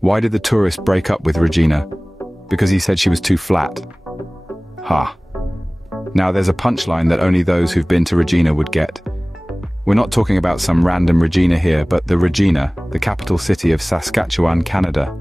Why did the tourist break up with Regina? Because he said she was too flat. Ha. Now there's a punchline that only those who've been to Regina would get. We're not talking about some random Regina here, but the Regina, the capital city of Saskatchewan, Canada.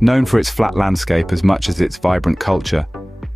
Known for its flat landscape as much as its vibrant culture,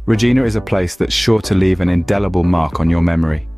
Regina is a place that's sure to leave an indelible mark on your memory.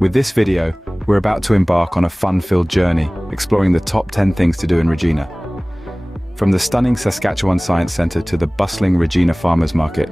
With this video, we're about to embark on a fun-filled journey, exploring the top 10 things to do in Regina. From the stunning Saskatchewan Science Centre to the bustling Regina Farmers Market,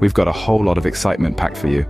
we've got a whole lot of excitement packed for you.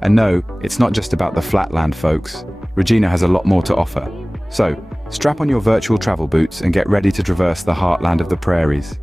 And no, it's not just about the flatland, folks. Regina has a lot more to offer. So, strap on your virtual travel boots and get ready to traverse the heartland of the prairies.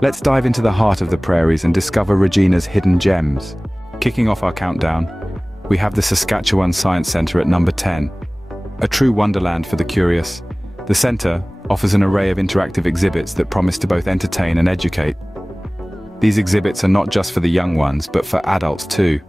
Let's dive into the heart of the prairies and discover Regina's hidden gems. Kicking off our countdown, we have the Saskatchewan Science Centre at number 10. A true wonderland for the curious, the centre offers an array of interactive exhibits that promise to both entertain and educate. These exhibits are not just for the young ones, but for adults too,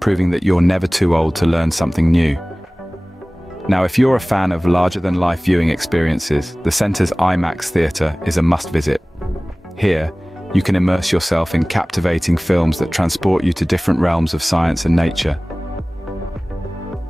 proving that you're never too old to learn something new. Now, if you're a fan of larger-than-life viewing experiences, the centre's IMAX theatre is a must-visit. Here, you can immerse yourself in captivating films that transport you to different realms of science and nature.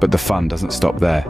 But the fun doesn't stop there.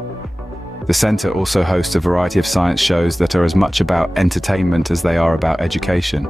The centre also hosts a variety of science shows that are as much about entertainment as they are about education.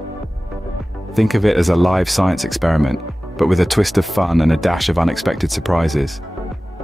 Think of it as a live science experiment, but with a twist of fun and a dash of unexpected surprises.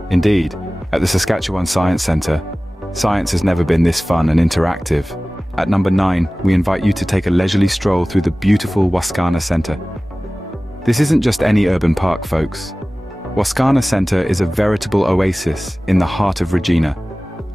Indeed, at the Saskatchewan Science Centre, science has never been this fun and interactive. At number 9, we invite you to take a leisurely stroll through the beautiful Wascana Centre. This isn't just any urban park, folks. Wascana Centre is a veritable oasis in the heart of Regina,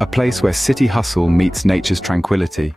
a place where city hustle meets nature's tranquility.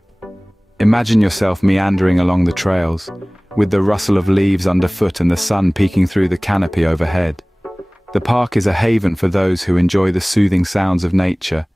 Imagine yourself meandering along the trails, with the rustle of leaves underfoot and the sun peeking through the canopy overhead. The park is a haven for those who enjoy the soothing sounds of nature.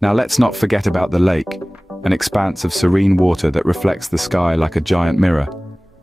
Now let's not forget about the lake, an expanse of serene water that reflects the sky like a giant mirror.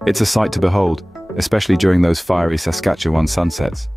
It's a sight to behold, especially during those fiery Saskatchewan sunsets.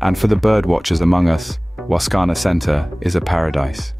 And for the bird watchers among us, Wascana Centre is a paradise.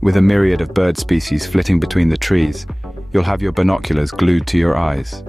With a myriad of bird species flitting between the trees, you'll have your binoculars glued to your eyes.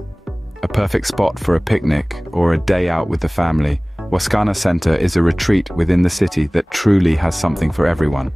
A perfect spot for a picnic or a day out with the family, Wascana Centre is a retreat within the city that truly has something for everyone.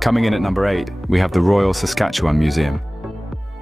Coming in at number 8, we have the Royal Saskatchewan Museum.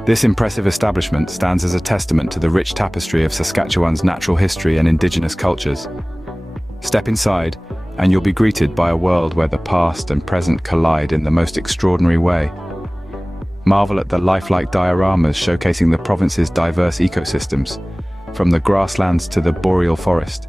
This impressive establishment stands as a testament to the rich tapestry of Saskatchewan's natural history and indigenous cultures, Step inside, and you'll be greeted by a world where the past and present collide in the most extraordinary way. Marvel at the lifelike dioramas showcasing the province's diverse ecosystems, from the grasslands to the boreal forest.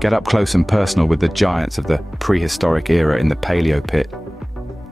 Get up close and personal with the giants of the prehistoric era in the Paleo Pit.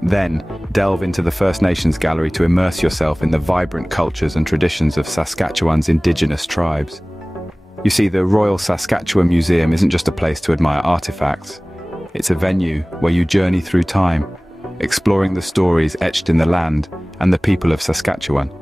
Then, delve into the First Nations Gallery to immerse yourself in the vibrant cultures and traditions of Saskatchewan's indigenous tribes. You see, the Royal Saskatchewan Museum isn't just a place to admire artifacts. It's a venue where you journey through time, exploring the stories etched in the land and the people of Saskatchewan.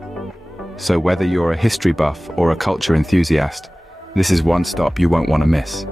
So whether you're a history buff or a culture enthusiast, this is one stop you won't want to miss.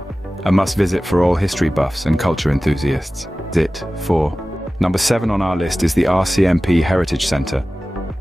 A must-visit for all history buffs and culture enthusiasts. It 4. Number 7 on our list is the RCMP Heritage Centre.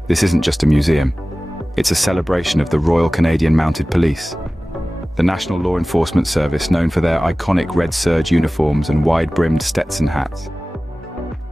This isn't just a museum. It's a celebration of the Royal Canadian Mounted Police, the National Law Enforcement Service known for their iconic red serge uniforms and wide-brimmed Stetson hats.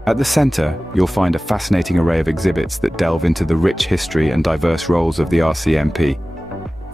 At the centre, you'll find a fascinating array of exhibits that delve into the rich history and diverse roles of the RCMP.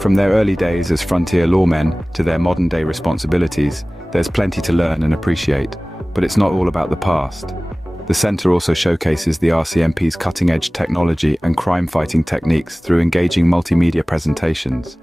From their early days as frontier lawmen to their modern-day responsibilities, there's plenty to learn and appreciate, but it's not all about the past. The centre also showcases the RCMP's cutting-edge technology and crime-fighting techniques through engaging multimedia presentations.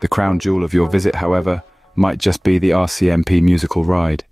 The crown jewel of your visit, however, might just be the RCMP musical ride.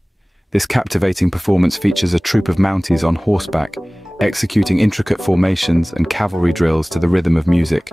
This captivating performance features a troop of Mounties on horseback, executing intricate formations and cavalry drills to the rhythm of music.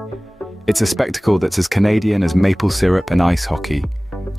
It's a spectacle that's as Canadian as maple syrup and ice hockey.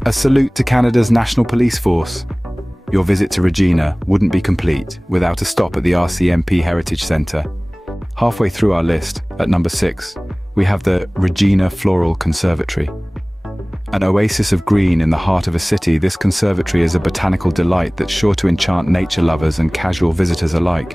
A salute to Canada's National Police Force. Your visit to Regina wouldn't be complete without a stop at the RCMP Heritage Centre. Halfway through our list, at number 6, we have the Regina Floral Conservatory. An oasis of green in the heart of a city, this conservatory is a botanical delight that's sure to enchant nature lovers and casual visitors alike.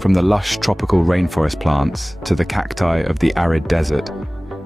From the lush tropical rainforest plants to the cacti of the arid desert,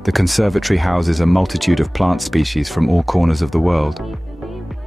the conservatory houses a multitude of plant species from all corners of the world.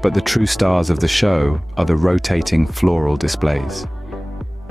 But the true stars of the show are the rotating floral displays.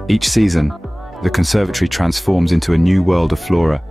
Each season, the conservatory transforms into a new world of flora,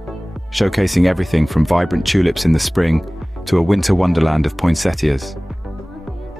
showcasing everything from vibrant tulips in the spring to a winter wonderland of poinsettias.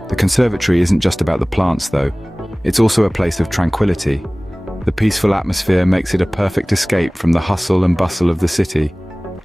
The conservatory isn't just about the plants though, it's also a place of tranquility. The peaceful atmosphere makes it a perfect escape from the hustle and bustle of the city.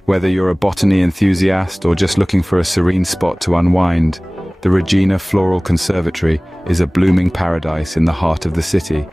Whether you're a botany enthusiast or just looking for a serene spot to unwind, the Regina Floral Conservatory is a blooming paradise in the heart of the city.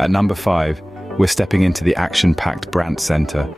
At number 5, we're stepping into the action-packed Brandt Centre.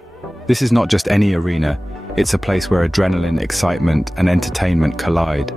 This is not just any arena, it's a place where adrenaline, excitement and entertainment collide.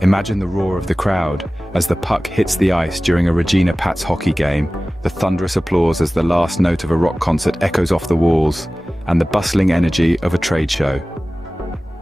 Imagine the roar of the crowd as the puck hits the ice during a Regina Pats hockey game, the thunderous applause as the last note of a rock concert echoes off the walls, and the bustling energy of a trade show.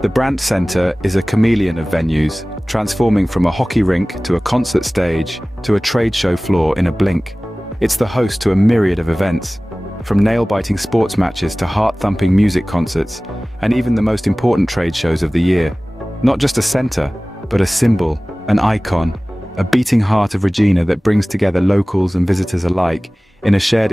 The Brandt Centre is a chameleon of venues, transforming from a hockey rink to a concert stage to a trade show floor in a blink. It's the host to a myriad of events, from nail-biting sports matches to heart-thumping music concerts, and even the most important trade shows of the year. Not just a centre, but a symbol, an icon, a beating heart of Regina that brings together locals and visitors alike in a shared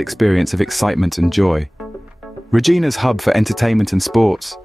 experience of excitement and joy. Regina's hub for entertainment and sports.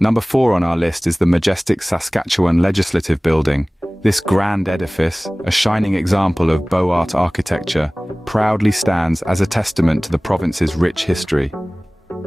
Number four on our list is the majestic Saskatchewan Legislative Building. This grand edifice, a shining example of Beaux Arts architecture, proudly stands as a testament to the province's rich history.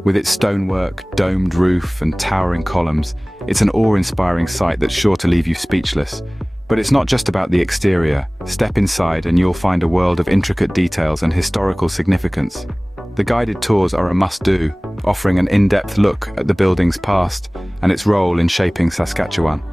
With its stonework, domed roof and towering columns, it's an awe-inspiring sight that's sure to leave you speechless. But it's not just about the exterior. Step inside and you'll find a world of intricate details and historical significance. The guided tours are a must-do, offering an in-depth look at the building's past and its role in shaping Saskatchewan.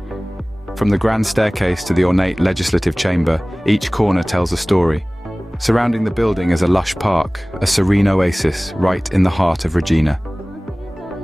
From the grand staircase to the ornate legislative chamber, each corner tells a story. Surrounding the building is a lush park, a serene oasis right in the heart of Regina.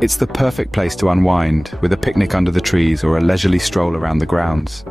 It's the perfect place to unwind, with a picnic under the trees or a leisurely stroll around the grounds.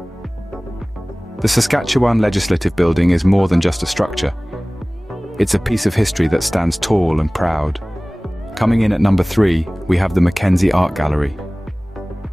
The Saskatchewan Legislative Building is more than just a structure. It's a piece of history that stands tall and proud. Coming in at number three, we have the Mackenzie Art Gallery.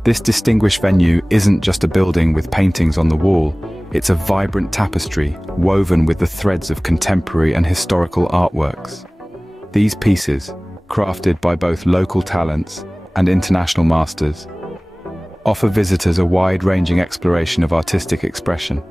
This distinguished venue isn't just a building with paintings on the wall, it's a vibrant tapestry woven with the threads of contemporary and historical artworks. These pieces, crafted by both local talents and international masters, offer visitors a wide-ranging exploration of artistic expression.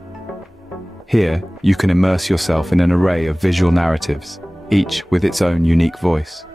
Here, you can immerse yourself in an array of visual narratives, each with its own unique voice.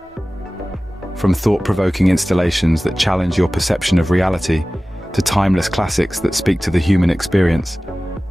From thought-provoking installations that challenge your perception of reality, to timeless classics that speak to the human experience,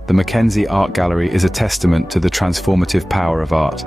the Mackenzie Art Gallery is a testament to the transformative power of art.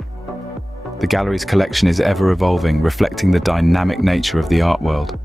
The gallery's collection is ever evolving, reflecting the dynamic nature of the art world.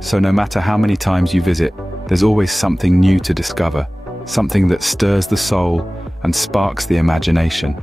So no matter how many times you visit, there's always something new to discover, something that stirs the soul and sparks the imagination.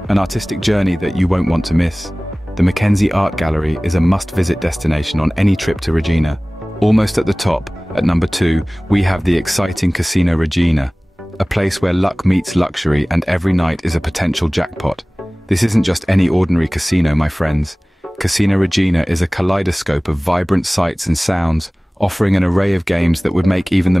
An artistic journey that you won't want to miss. The Mackenzie Art Gallery is a must-visit destination on any trip to Regina. Almost at the top, at number two, we have the exciting Casino Regina, a place where luck meets luxury and every night is a potential jackpot. This isn't just any ordinary casino, my friends. Casino Regina is a kaleidoscope of vibrant sights and sounds, offering an array of games that would make even the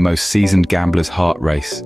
most seasoned gambler's heart race.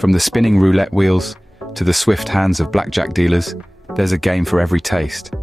From the spinning roulette wheels to the swift hands of blackjack dealers, there's a game for every taste.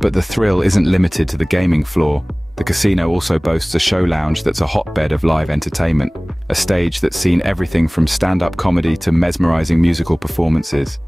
But the thrill isn't limited to the gaming floor. The casino also boasts a show lounge that's a hotbed of live entertainment a stage that's seen everything from stand-up comedy to mesmerizing musical performances.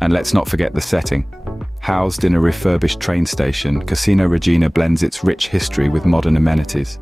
And let's not forget the setting. Housed in a refurbished train station, Casino Regina blends its rich history with modern amenities.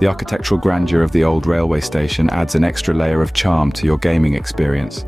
The architectural grandeur of the old railway station adds an extra layer of charm to your gaming experience.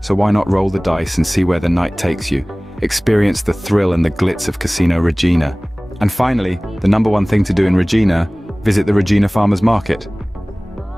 So why not roll the dice and see where the night takes you? Experience the thrill and the glitz of Casino Regina. And finally, the number one thing to do in Regina, visit the Regina Farmers Market.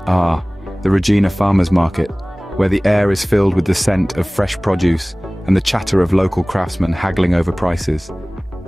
Ah, the Regina Farmers Market, where the air is filled with the scent of fresh produce and the chatter of local craftsmen haggling over prices.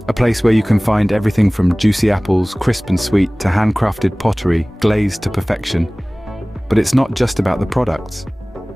A place where you can find everything from juicy apples, crisp and sweet, to handcrafted pottery, glazed to perfection. But it's not just about the products.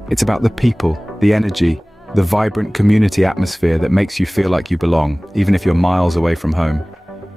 It's about the people, the energy, The vibrant community atmosphere that makes you feel like you belong, even if you're miles away from home.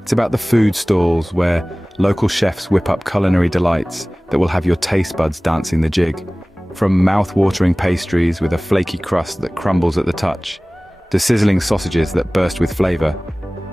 It's about the food stalls where local chefs whip up culinary delights that will have your taste buds dancing the jig. From mouth-watering pastries with a flaky crust that crumbles at the touch, to sizzling sausages that burst with flavor,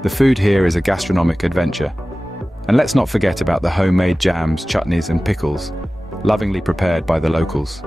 the food here is a gastronomic adventure. And let's not forget about the homemade jams, chutneys and pickles, lovingly prepared by the locals.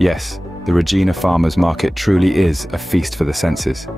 Yes, the Regina Farmers Market truly is a feast for the senses.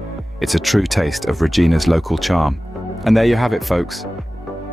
It's a true taste of Regina's local charm. And there you have it, folks.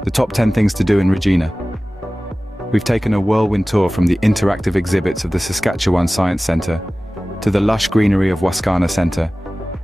The top 10 things to do in Regina. We've taken a whirlwind tour from the interactive exhibits of the Saskatchewan Science Centre to the lush greenery of Wascana Centre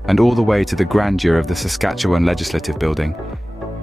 and all the way to the grandeur of the Saskatchewan Legislative Building.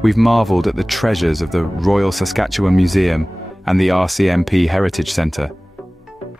We've marvelled at the treasures of the Royal Saskatchewan Museum and the RCMP Heritage Centre.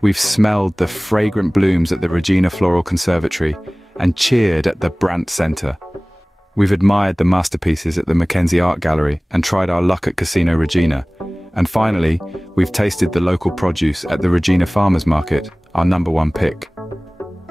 We've smelled the fragrant blooms at the Regina Floral Conservatory and cheered at the Brandt Centre. We've admired the masterpieces at the Mackenzie Art Gallery and tried our luck at Casino Regina. And finally, we've tasted the local produce at the Regina Farmers Market, our number one pick.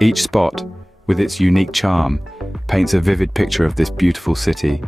Each spot with its unique charm, paints a vivid picture of this beautiful city.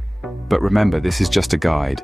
But remember, this is just a guide.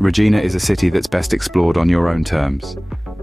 Regina is a city that's best explored on your own terms.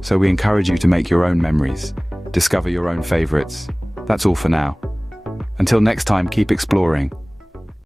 So we encourage you to make your own memories, discover your own favorites. That's all for now. Until next time, keep exploring